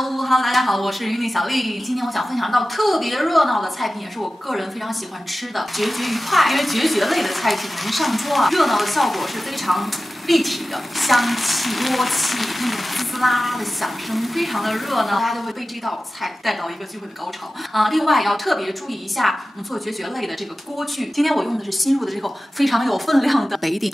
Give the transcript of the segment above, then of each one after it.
Hello，大家好，我是云顶小丽。今天我想分享一道特别热闹的菜品，也是我个人非常喜欢吃的绝绝鱼块。因为绝绝类的菜品一上桌啊，热闹的效果是非常。立体的香气、锅气，那种滋滋啦啦的响声，非常的热闹，大家都会被这道菜带到一个聚会的高潮啊！另外要特别注意一下，嗯，做绝绝类的这个锅具。今天我用的是新入的这个非常有分量的北鼎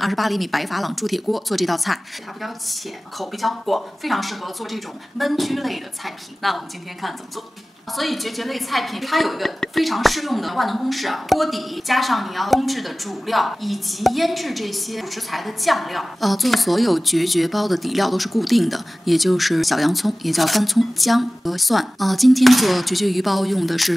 二十八厘米白珐琅铸铁锅做这道菜，它比较浅，口比较广，非常适合做这种焖焗类的菜品。那我们今天看怎么做。所以绝绝类菜品它有一个非常适用的万能公式啊，锅底加上你要烹制的主料以及腌制这些食材的酱料。呃，做所有绝绝包的底料都是固定的，也就是小洋葱，也叫干葱、姜和蒜。啊，今天做绝绝鱼包用的是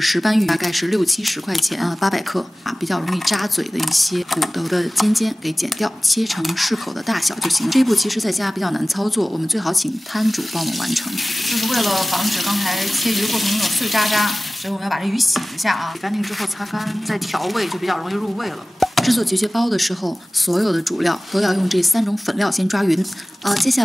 石斑鱼，大概是六七十块钱啊，八百克啊，比较容易扎嘴的一些骨头的尖尖给剪掉，切成适口的大小就行。这一步其实在家比较难操作，我们最好请摊主帮我们完成。就是为了防止刚才切鱼过程中有。碎渣渣，所以我们要把这鱼洗一下啊，洗干净之后擦干，再调味就比较容易入味了。制作绝绝包的时候，所有的主料都要用这三种粉料先抓匀。啊，接下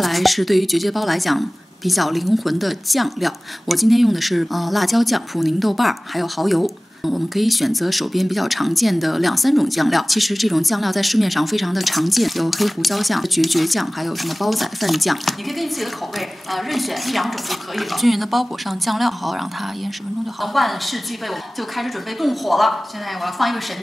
来是对于绝绝包来讲比较灵魂的酱料，我今天用的是呃辣椒酱、普宁豆瓣儿还有蚝油。我们可以选择手边比较常见的两三种酱料。其实这种酱料在市面上非常的常见，有黑胡椒酱、绝绝酱，还有什么煲仔饭酱。你可以根据自己的口味，呃，任选一两种就可以了。均匀的包裹上酱料，好让它腌十分钟就好。万事俱备，我就开始准备动火了。现在我要放一个神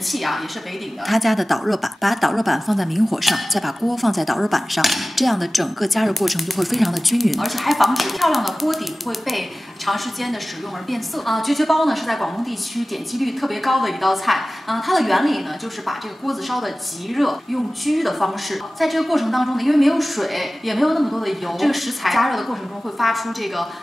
器啊，也是北鼎的，他家的导热板。把导热板放在明火上，再把锅放在导热板上，这样的整个加热过程就会非常的均匀，而且还防止漂亮的锅底会被长时间的使用而变色。啊，绝绝包呢是在广东地区点率特别高的。一道菜，嗯，它的原理呢，就是把这个锅子烧的极热，用焗的方式，在这个过程当中呢，因为没有水，也没有那么多的油，这个食材加热的过程中会发出这个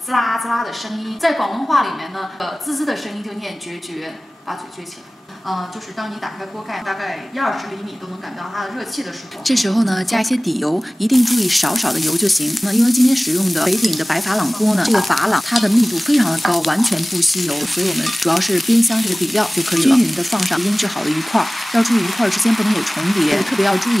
滋啦滋啦的声音，在广东话里面呢，呃，滋滋的声音就念绝绝，把嘴撅起来。呃，就是当你打开锅盖，大概一二十厘米都能感觉到它的热气的时候，这时候呢，加一些底油，一定注意少少的油就行。那因为今天使用的北鼎的白珐琅锅呢，这个珐琅它的密度非常的高，完全不吸油，所以我们主要是煸香这个底料就可以了。均匀的放上腌制好的鱼块，要注意鱼块之间不能有重叠。特别要注意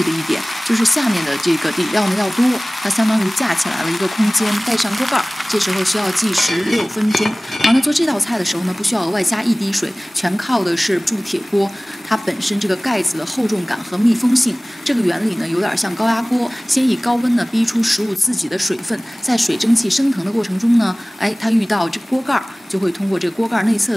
的一点就是下面的这个底料呢要多，它相当于架起来了一个空间。盖上锅盖，这时候需要计时六分钟。好，那做这道菜的时候呢，不需要额外加一滴水，全靠的是铸铁锅。它本身这个盖子的厚重感和密封性，这个原理呢有点像高压锅，先以高温呢逼出食物自己的水分，在水蒸气升腾的过程中呢，哎，它遇到这锅盖儿，就会通过这锅盖内侧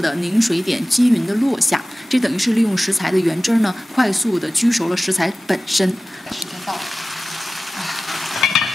的凝水点均匀的落下，这等于是利用食材的原汁儿呢，快速的焗熟了食材本身。时间到了，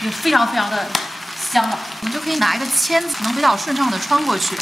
就非常非常的香了，我们就可以拿一个签子，能比较顺畅的穿过去，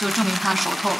就证明它熟透了。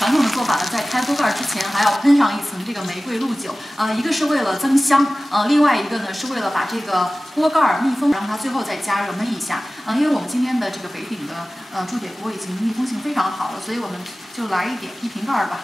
传统的做法呢，在开锅盖之前还要喷上一层这个玫瑰露酒，呃，一个是为了增香，呃，另外一个呢是为了把这个锅盖密封，让它最后再加热焖一下，啊，因为我们今天的这个北鼎的呃铸铁锅已经密封性非常好了，所以我们就来一点一瓶盖吧，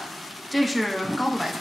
这是高度白酒，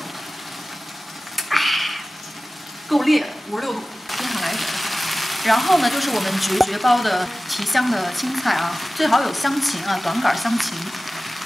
够烈，五十六度，边上来一点，然后呢就是我们绝绝包的提香的青菜啊，最好有香芹啊，短杆香芹。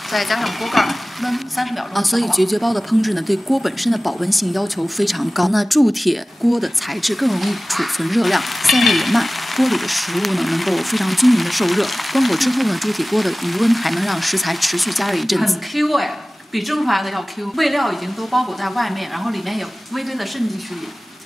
再加上锅盖儿。焖三十秒钟啊，所以绝绝包的烹制呢，对锅本身的保温性要求非常高。那铸铁锅的材质更容易储存热量，散热也慢，锅里的食物呢能够非常均匀的受热。关火之后呢，铸铁锅的余温还能让食材持续加热一阵子。很 Q 哎，比蒸出来的要 Q。味料已经都包裹在外面，然后里面也微微的渗进去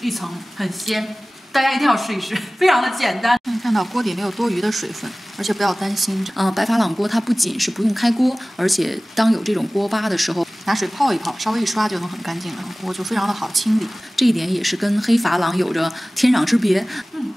一层，很鲜。大家一定要试一试，非常的简单。看到锅底没有多余的水分，而且不要担心。嗯，白珐琅锅它不仅是不用开锅，而且当有这种锅巴的时候，拿水泡一泡，稍微一刷就能很干净了，锅就非常的好清理。这一点也是跟黑珐琅有着天壤之别。嗯，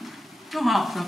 真很好吃。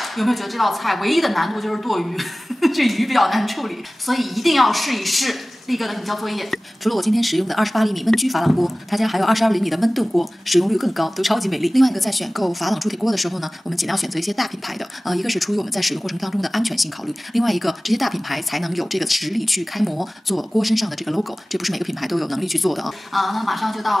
有没有觉得这道菜唯一的难度就是剁鱼？这鱼比较难处理，所以一定要试一试。立刻的你交作业。除了我今天使用的二十八厘米焖焗珐琅锅，他家还有二十二厘米的焖炖锅，使用率更高，都超级美丽。另外一个在选购珐琅铸铁锅的时候呢，我们尽量选择一些大品牌的。呃，一个是出于我们在使用过程当中的安全性考虑，另外一个这些大品牌才能有这个实力去开模做锅身上的这个 logo，这不是每个品牌都有能力去做的啊。啊，那马上就到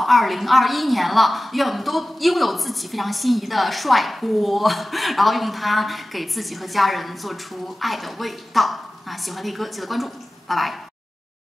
二零二一年了，愿我们都拥有自己非常心仪的帅锅，然后用它给自己和家人做出爱的味道。啊，喜欢力哥记得关注，拜拜。